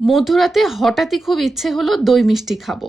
মধ্যরাতে হঠাৎই খুব ইচ্ছে হলো দই মিষ্টি খাব।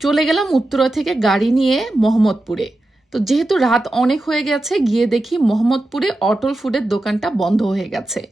চলে গেলাম উত্তরা থেকে গাড়ি নিয়ে মোহাম্মদপুরে। তো যেহেতু রাত অনেক হয়ে গেছে, গিয়ে দেখি মোহাম্মদপুরে অটল ফুডের দোকানটা বন্ধ হয়ে গেছে।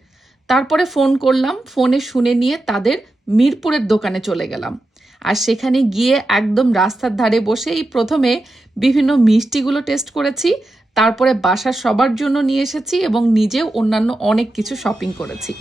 তারপরে ফোন করলাম, ফোনে শুনে নিয়ে তাদের মিরপুরের দোকানে চলে গেলাম। আর সেখানে গিয়ে একদম রাস্তার ধারে বসেই প্রথমে বিভিন্ন মিষ্টিগুলো টেস্ট করেছি তারপরে বাসার সবার জন্য নিয়ে এসেছি এবং নিজেও অন্যান্য অনেক কিছু শপিং করেছি।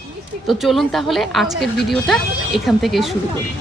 তো চলুন তাহলে আজকের ভিডিওটা এখান থেকে শুরু করি।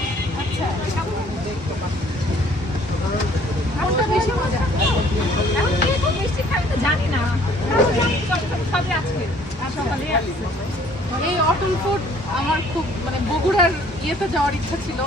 এই অটল ফুড আমার খুব মানে বগুড়ার ইয়েতে যাওয়ার ইচ্ছা ছিল।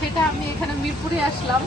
সেটা আমি এখানে মিরপুরে আসলাম।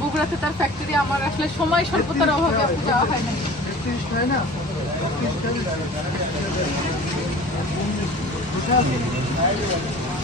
বগুড়াতে তার ফ্যাক্টরি আমার আসলে সময় স্বল্পতার অভাবে যাওয়া হয় না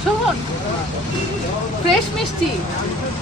শোভন ফ্রেশ মিষ্টি।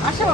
আসো।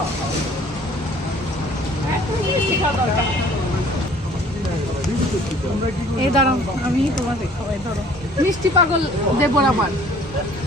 এই দাঁড়াও আমি তোমাদের খাওয়াই ধরো। মিষ্টি পাগল দেবর আমার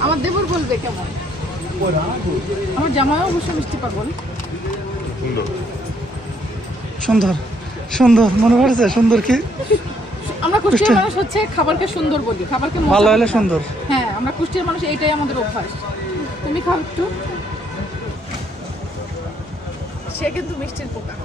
আমার দেবর বলবে কেমন? আমার জামাইও অবশ্য মিষ্টি পাগল। সুন্দর। সুন্দর। মনে পড়েছে? সুন্দর কি? আমরা কুষ্টিয়ার মানুষ হচ্ছে খাবারকে সুন্দর বলি খাবারকে ভালো হলে সুন্দর। হ্যাঁ আমরা কুষ্টিয়ার মানুষ এইটাই আমাদের অভ্যাস। তুমি খাও একটু। সে কিন্তু মিষ্টির পোকা।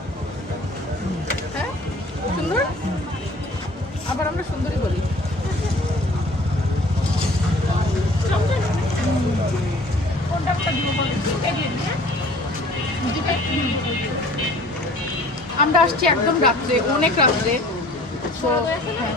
হ্যাঁ? সুন্দর? আবার আমরা সুন্দরই বলি। কোনটা একটা দিব বলে? হ্যাঁ? আমরা আসছি একদম রাত্রে অনেক রাত্রে। তো হ্যাঁ,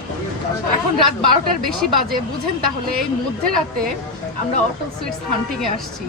এখন রাত বারোটার বেশি বাজে বুঝেন তাহলে এই মধ্যে রাতে আমরা অটল সুইটস হান্টিংয়ে আসছি।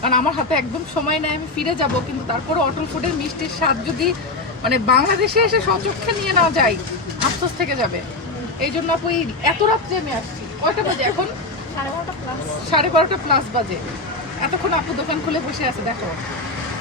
কারণ আমার হাতে একদম সময় নেই আমি ফিরে যাব কিন্তু তারপরে অটল ফুডের মিষ্টির স্বাদ যদি মানে বাংলাদেশে এসে সচক্ষে নিয়ে না যাই আফসোস থেকে যাবে। এই জন্য আপু এত রাত্রে আমি আসছি। কয়টা বাজে এখন? সাড়ে বারোটা প্লাস সাড়ে বারোটা প্লাস বাজে। এতক্ষণ আপু দোকান খুলে বসে আছে দেখো।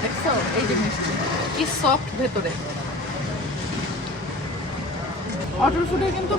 দেখছ? এই যে মিষ্টি। কি সফট ভেতরে। অটল ফুডের কিন্তু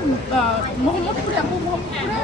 মোহাম্মদপুরে আপু মোহাম্মদপুরে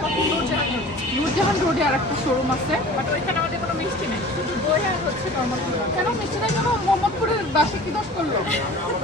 নূরজাহান রোডে আর একটা শোরুম আছে। বাট ওইখানে আমাদের কোনো মিষ্টি নেই। শুধু দই আর হচ্ছে নর্মাল কেন মিষ্টি নাই কেন মোহাম্মদপুরের বাসে কি দোষ করল?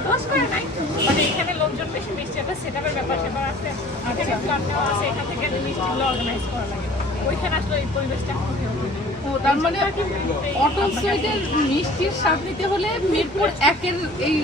দোষ করে নাই। মানে এখানে লোকজন বেশি মিষ্টি একটা ব্যাপার স্যাপার আছে। এখানে আছে থেকে মিষ্টিগুলো অর্গানাইজ করা লাগে। ওইখানে আসলে এই পরিবেশটা। ও তার মানে অটল সুইটের মিষ্টির স্বাদ নিতে হলে মিরপুর একের এই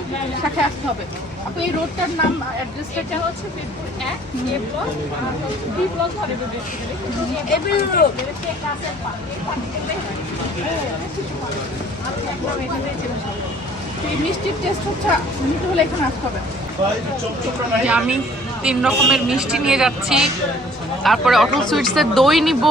শাখায় আসতে হবে। আপু এই রোডটার নাম অ্যাড্রেসটা হচ্ছে মিরপুর এক এ ব্লক বি ব্লক ধরে এবিল রোড। মিষ্টির টেস্ট হচ্ছে নিতে হলে এখানে আসতে হবে। আমি তিন রকমের মিষ্টি নিয়ে যাচ্ছি তারপরে অটল সুইটসের দই নিব।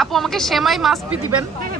আপু আমাকে সেমাই মাছপি দিবেন? হ্যাঁ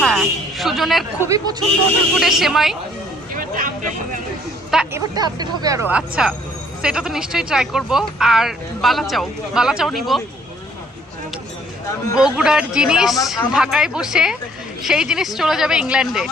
হ্যাঁ সুজনের খুবই পছন্দ অটল ফুডের সেমাই। তা, এবারটা আপডেট হবে আরও। আচ্ছা সেটা তো নিশ্চয়ই ট্রাই করব। আর বালাচাও বালাচাও নিব। বগুড়ার জিনিস ঢাকায় বসে, সেই জিনিস চলে যাবে ইংল্যান্ডে।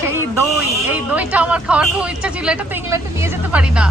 সেই দই, এই দইটা আমার খাওয়ার খুব ইচ্ছা ছিল, এটা তো ইংল্যান্ডে নিয়ে যেতে পারি না।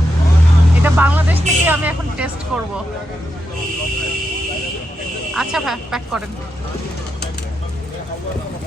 এটা বাংলাদেশ থেকে আমি এখন টেস্ট করব। আচ্ছা ভাই প্যাক করেন।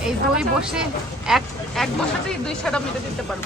এই দই বসে এক এক বসাতেই দুই সাদা মেরে দিতে পারব।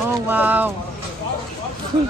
ও ওয়াও।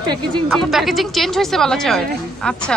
প্যাকেজিং প্যাকেজিং চেঞ্জ হয়েছে। বালা চাওয়ের আচ্ছা।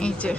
এই যে।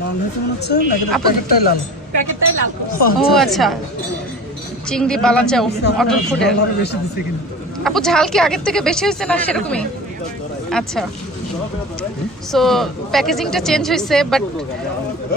লাল হয়েছে মনে হচ্ছে আপু- প্যাকেটটাই লাল? প্যাকেটটাই লাভ ও আচ্ছা। চিংড়ি বালা চাও অটল ফুডের। আপু ঝাল কি আগের থেকে বেশি হয়েছে না সেরকমই? আচ্ছা। সো প্যাকেজিংটা চেঞ্জ হয়েছে বাট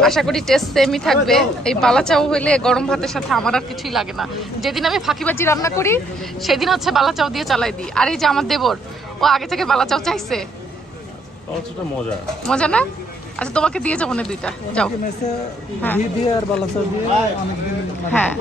আশা করি টেস্ট সেমই থাকবে। এই বালা চাও হইলে গরম ভাতের সাথে আমার আর কিছুই লাগে না। যেদিন আমি ফাঁকিবাজি রান্না করি সেদিন হচ্ছে বালা চাও দিয়ে চালাই দিই। আর এই যে আমার দেবর ও আগে থেকে বালা চাও চাইছে মজা। মজা না? আচ্ছা তোমাকে দিয়ে যাব না দুইটা? যাও। হ্যাঁ। ঘি দিয়ে আর বালাচা দিয়ে মানে হ্যাঁ।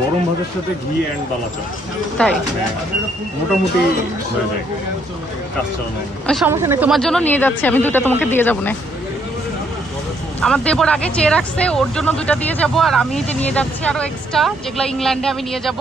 গরম ভাতের সাথে ঘি অ্যান্ড বালাচা। তাই? মোটামুটি হয়ে যায় আর সমস্যা নেই তোমার জন্য নিয়ে যাচ্ছি আমি দুইটা তোমাকে দিয়ে যাব না। আমার দেবর আগে চেয়ে রাখছে ওর জন্য দুইটা দিয়ে যাব আর আমি যে নিয়ে যাচ্ছি আরও এক্সট্রা যেগুলা ইংল্যান্ডে আমি নিয়ে যাব।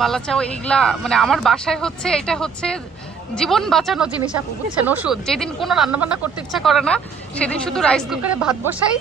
বালাচাও এইগুলা মানে আমার বাসায় হচ্ছে এটা হচ্ছে জীবন বাঁচানো জিনিস আপু, বুঝছেন, ওষুধ। যেদিন কোনো রান্না বান্না করতে ইচ্ছা করে না, সেদিন শুধু রাইস কুকারে ভাত বসাই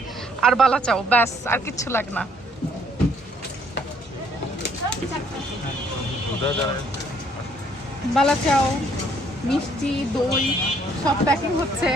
আর বালা চাও, ব্যাস, আর কিচ্ছু লাগে না। বালা চাও, মিষ্টি, দই, সব প্যাকিং হচ্ছে।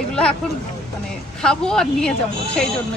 এগুলো এখন মানে খাব আর নিয়ে যাব, সেই জন্য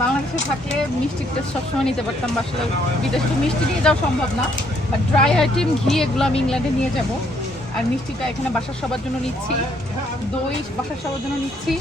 বাংলাদেশে থাকলে মিষ্টির টেস্ট সবসময় নিতে পারতাম বা বিদেশে তো মিষ্টি নিয়ে যাওয়া সম্ভব না। বা ড্রাই আইটেম ঘি এগুলো আমি ইংল্যান্ডে নিয়ে যাব। আর মিষ্টিটা এখানে বাসার সবার জন্য নিচ্ছি। দই বাসার সবার জন্য নিচ্ছি।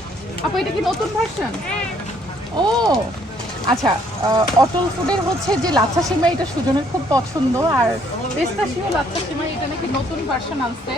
আপু এটা কি নতুন ভার্সন ও! আচ্ছা অটল ফুডের হচ্ছে যে লাচ্ছা সিমাই, এটা সুজনের খুব পছন্দ, আর পেস্তা পেস্তাশিও লাচ্ছা সিমাই, এটা নাকি নতুন ভার্সন আনছে।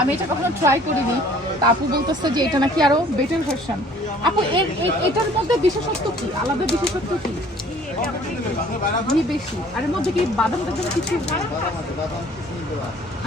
আমি এটা কখনো ট্রাই করিনি। তা আপু বলতেছে যে এটা নাকি আরও বেটার ভার্সন আপু, এর এটার মধ্যে বিশেষত্ব কি? আলাদা বিশেষত্ব কি? ঘি বেশি। আর এর মধ্যে কি বাদাম টাদাম কিছু?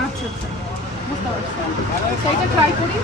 আচ্ছা আচ্ছা। বুঝতে ট্রাই করি।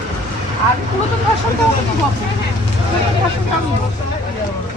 আর পুরাতন ভার্সনটাও হবে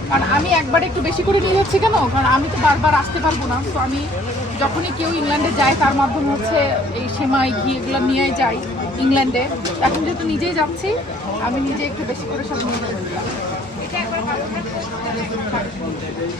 কারণ আমি একবার একটু বেশি করে নিয়ে যাচ্ছি কেন? কারণ আমি তো বারবার আসতে পারব না। তো আমি যখনই কেউ ইংল্যান্ডে যায়, তার মাধ্যমে হচ্ছে এই সেমাই, ঘি এগুলো নিয়ে যাই ইংল্যান্ডে। এখন যেহেতু নিজেই যাচ্ছি, আমি নিজে একটু বেশি করে সব নিয়ে যাচ্ছি।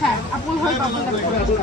হ্যাঁ আপু হয় ঠিক আছে।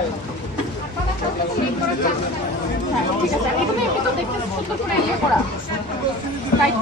ইয়ে করা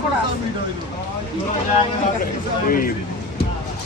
করা।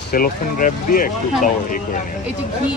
সেলোফোন র্যাপ দিয়ে একটু তাও এই করে নিয়ে এই যে ঘি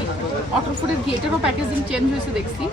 অটো ফুডের ঘি এটারও প্যাকেজিং চেঞ্জ হয়েছে দেখছি।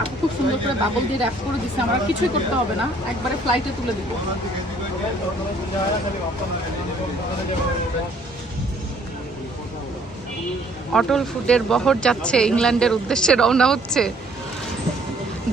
আপু খুব সুন্দর করে বাবল দিয়ে র্যাপ করে দিচ্ছে আমরা কিছুই করতে হবে না। একবারে ফ্লাইটে তুলে দিব। অটল ফুডের বহর যাচ্ছে ইংল্যান্ডের উদ্দেশ্যে রওনা হচ্ছে।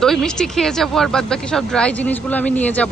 দই মিষ্টি খেয়ে যাব আর বাদ বাকি সব ড্রাই জিনিসগুলো আমি নিয়ে যাব।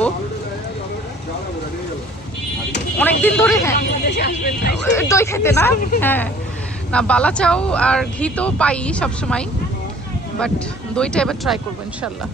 অনেকদিন ধরে হ্যাঁ। দই খেতে না? হ্যাঁ। না, বালা চাও আর ঘি তো পাই সবসময় বাট দইটা এবার ট্রাই করব, ইনশাল্লাহ।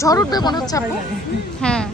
ঝড় উঠবে মনে হচ্ছে আপু। হ্যাঁ।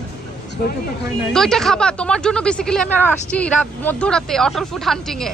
দইটা খাবা, তোমার জন্য বেসিক্যালি আমি আর আসছি রাত, মধ্যরাতে, অটল ফুড হান্টিং এ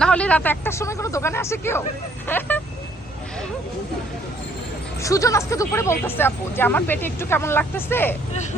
না হলে রাত একটার সময় কোনো দোকানে আসে কেউ? সুজন আজকে দুপুরে বলতেছে, আপু, যে আমার পেটে একটু কেমন লাগতেছে?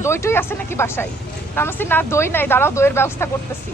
দই টই আছে নাকি বাসায়? আমি না, দই নাই, দাঁড়াও, দইয়ের ব্যবস্থা করতেছি।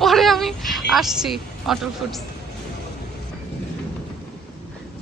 পরে আমি আসছি, অটল ফুডস।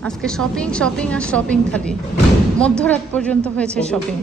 আজকে শপিং শপিং আর শপিং খালি। মধ্যরাত পর্যন্ত হয়েছে শপিং।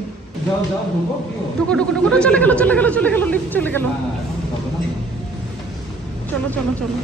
টুকু টুকু টুকু, চলে গেল চলে গেল চলে গেল লিফট চলে গেল। চলো চলো চলো।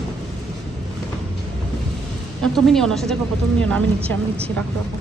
তুমি নিও না, সেটা পাপা তুমি নিও না, আমি নিচ্ছি আমি নিচ্ছি, রাখো রাখো।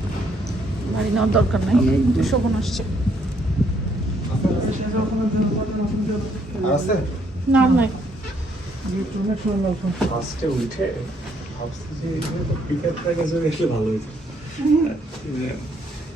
বাড়ি নেওয়ার দরকার নাই। শোভন আসছে। না নাই। ফার্স্টে উঠে ভাবছি যে এখানে তো পিকআপটা ভালো হয়েছে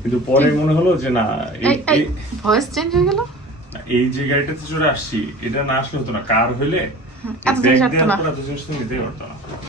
কিন্তু পরে মনে হলো যে না এই- এই এই এই- ভয়েস চেঞ্জ হয়ে গেল? এই যে গাড়িটাতে চড়ে আসছি এটা না আসলে হতো না। কার হইলে ব্যাগ দেওয়ার পর এত জিনিস নিতেই পারতো না।